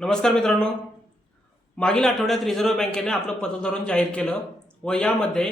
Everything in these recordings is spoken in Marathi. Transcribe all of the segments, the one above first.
नमस्कार मित्रांनो. मागील आठवड्यात रिझर्व्ह बँकेने आपलं पतधोरण जाहीर केलं व यामध्ये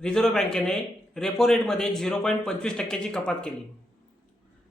रिझर्व्ह बँकेने रेपो रेटमध्ये झिरो पॉईंट पंचवीस टक्क्याची कपात केली.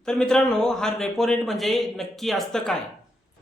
तर मित्रांनो हा रेपो रेट म्हणजे नक्की असतं काय?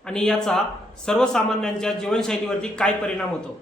आणि याचा सर्वसामान्यांच्या जीवनशैलीवरती काय परिणाम होतो?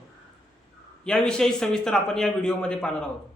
याविषयी सविस्तर आपण या व्हिडिओमध्ये पाहणार आहोत.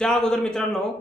त्या अगोदर मित्रांनो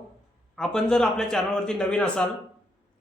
आपण जर आपल्या चॅनलवरती नवीन असाल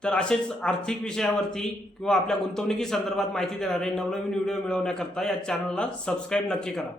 तर असेच आर्थिक विषयावरती किंवा आपल्या गुंतवणुकी संदर्भात माहिती देणारे नवनवीन व्हिडिओ मिळवण्याकरता या चॅनलला सबस्क्राईब नक्की करा.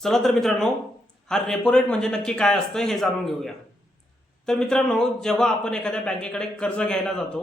चला तर मित्रांनो हा रेपो रेट म्हणजे नक्की काय असतं हे जाणून घेऊया. तर मित्रांनो जेव्हा आपण एखाद्या बँकेकडे कर्ज घ्यायला जातो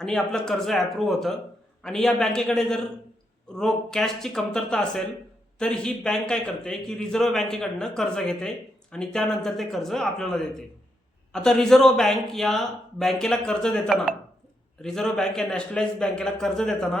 आणि आपलं कर्ज ॲप्रूव्ह होतं आणि या बँकेकडे जर रोख कॅशची कमतरता असेल तर ही बँक काय करते की रिझर्व्ह बँकेकडनं कर्ज घेते आणि त्यानंतर ते कर्ज आपल्याला देते. आता रिझर्व्ह बँक या बँकेला कर्ज देताना रिझर्व्ह बँक या नॅशनलाइज बँकेला कर्ज देताना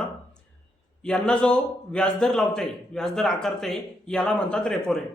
यांना जो व्याजदर लावते व्याजदर आकारते याला म्हणतात रेपो रेट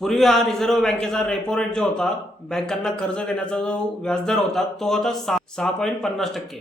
पूर्वी हा रिझर्व्ह बँकेचा रेपो रेट जो होता बँकांना कर्ज देण्याचा जो व्याजदर होता तो होता सहा सहा पॉईंट पन्नास टक्के.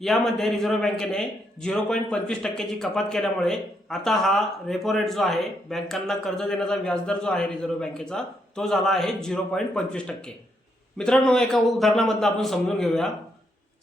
यामध्ये रिझर्व्ह बँकेने झिरो पॉईंट पंचवीस टक्क्याची कपात केल्यामुळे आता हा रेपो रेट जो आहे बँकांना कर्ज देण्याचा व्याजदर जो आहे रिझर्व्ह बँकेचा तो झाला आहे झिरो पॉईंट पंचवीस टक्के. मित्रांनो एका उदाहरणामधनं आपण समजून घेऊया.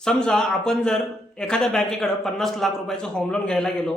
समजा आपण जर एखाद्या बँकेकडं पन्नास लाख रुपयाचं होम लोन घ्यायला गेलो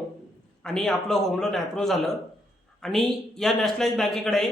आणि आपलं होम लोन ॲप्रूव्ह झालं आणि या नॅशनलाइज बँकेकडे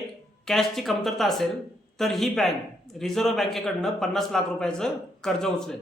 कॅशची कमतरता असेल तर ही बँक रिझर्व्ह बँकेकडनं पन्नास लाख रुपयाचं कर्ज उचलेल.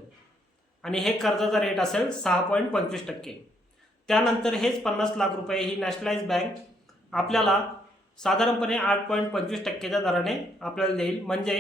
आणि हे कर्जाचा रेट असेल सहा पॉईंट पंचवीस टक्के. त्यानंतर हेच पन्नास लाख रुपये ही नॅशनलाइज बँक आपल्याला साधारणपणे आठ पॉईंट पंचवीस टक्केच्या दराने आपल्याला देईल. म्हणजे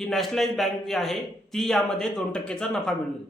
ही नॅशनलाइज बँक जी आहे ती यामध्ये दोन टक्केचा नफा मिळवेल.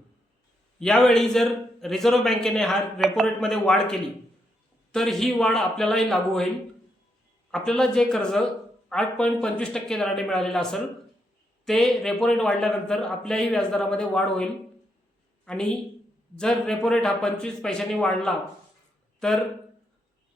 यावेळी जर रिझर्व्ह बँकेने हा रेपो रेटमध्ये वाढ केली तर ही वाढ आपल्यालाही लागू होईल. आपल्याला जे कर्ज आठ पॉईंट पंचवीस टक्के दराने मिळालेलं असेल ते रेपो रेट वाढल्यानंतर आपल्याही व्याजदरामध्ये वाढ होईल. आणि जर रेपो रेट हा पंचवीस पैशांनी वाढला तर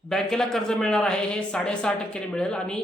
बँकेला कर्ज मिळणार आहे हे साडेसहा टक्क्याने मिळेल. आणि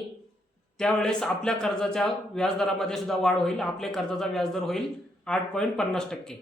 त्यावेळेस आपल्या कर्जाच्या व्याजदरामध्ये सुद्धा वाढ होईल. आपल्या कर्जाचा व्याजदर होईल आठ पॉईंट पन्नास टक्के.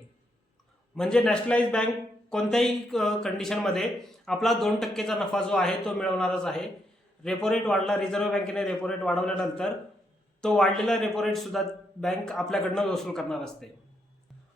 म्हणजे नॅशनलाइज बँक कोणत्याही कंडिशनमध्ये आपला दोन टक्केचा नफा जो आहे तो मिळवणारच आहे. रेपो रेट वाढला रिझर्व्ह बँकेने रेपो रेट वाढवल्यानंतर तो वाढलेला रेपो रेट सुद्धा बँक आपल्याकडनं वसूल करणार असते.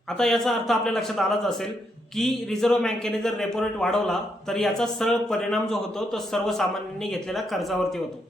आता याचा अर्थ आपल्या लक्षात आलाच असेल की रिझर्व्ह बँकेने जर रेपो रेट वाढवला तर याचा सरळ परिणाम जो होतो तो सर्वसामान्यांनी घेतलेल्या कर्जावरती होतो.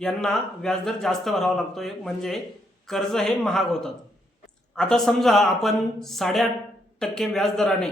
यांना व्याजदर जास्त भरावा लागतो. म्हणजे कर्ज हे महाग होतात. आता समजा आपण साडेआठ टक्के व्याजदराने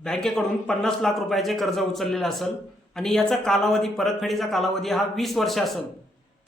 बँकेकडून पन्नास लाख रुपयाचे कर्ज उचललेलं असेल आणि याचा कालावधी परतफेडीचा कालावधी हा वीस वर्ष असेल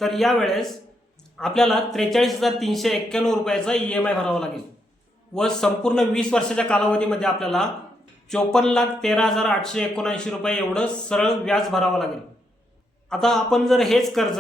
तर यावेळेस आपल्याला त्रेचाळीस हजार तीनशे एक्क्याण्णव रुपयाचा ई एम आय भरावा लागेल व संपूर्ण वीस वर्षाच्या कालावधीमध्ये आपल्याला चोपन्न लाख तेरा हजार आठशे एकोणऐंशी रुपये एवढं सरळ व्याज भरावं लागेल. आता आपण जर हेच कर्ज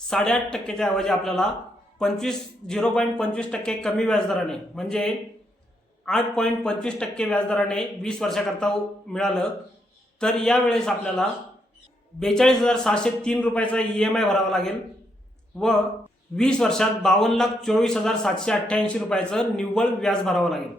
साडेआठ टक्क्याच्या ऐवजी आपल्याला पंचवीस झिरो पॉईंट पंचवीस टक्के कमी व्याजदराने म्हणजे आठ पॉईंट पंचवीस टक्के व्याजदराने वीस वर्षाकरता मिळालं तर यावेळेस आपल्याला बेचाळीस हजार सहाशे तीन रुपयाचा ई एम आय भरावा लागेल व वीस वर्षात बावन्न लाख चोवीस हजार सातशे अठ्ठ्याऐंशी रुपयाचं निव्वळ व्याज भरावं लागेल.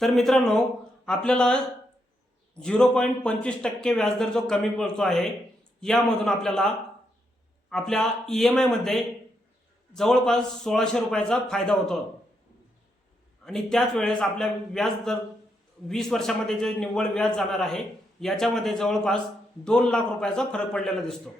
तर मित्रांनो आपल्याला झिरो पॉईंट पंचवीस टक्के व्याजदर जो कमी पडतो आहे यामधून आपल्याला आपल्या ई एम आयमध्ये जवळपास सोळाशे रुपयाचा फायदा होतो. आणि त्याच वेळेस आपल्या व्याज दर वीस वर्षामध्ये जे निव्वळ व्याज जाणार आहे याच्यामध्ये जवळपास दोन लाख रुपयाचा फरक पडलेला दिसतो.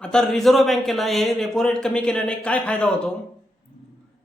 आता रिझर्व्ह बँकेला हे रेपो रेट कमी केल्याने काय फायदा होतो?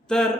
तर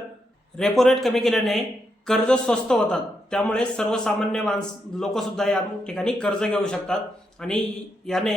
रेपो रेट कमी केल्याने कर्ज स्वस्त होतात. त्यामुळे सर्वसामान्य माणस लोकसुद्धा या ठिकाणी कर्ज घेऊ शकतात. आणि याने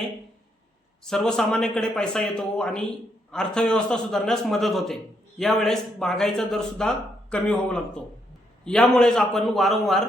सर्वसामान्यांकडे पैसा येतो आणि अर्थव्यवस्था सुधारण्यास मदत होते. यावेळेस महागाईचा दर सुद्धा कमी होऊ लागतो. यामुळेच आपण वारंवार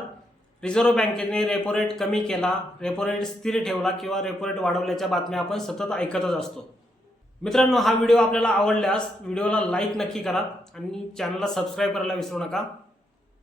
रिझर्व्ह बँकेने रेपो रेट कमी केला रेपो रेट स्थिर ठेवला किंवा रेपो रेट वाढवल्याच्या बातम्या आपण सतत ऐकतच असतो. मित्रांनो हा व्हिडिओ आपल्याला आवडल्यास व्हिडिओला लाईक नक्की करा आणि चॅनलला सबस्क्राईब करायला विसरू नका.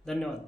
धन्यवाद.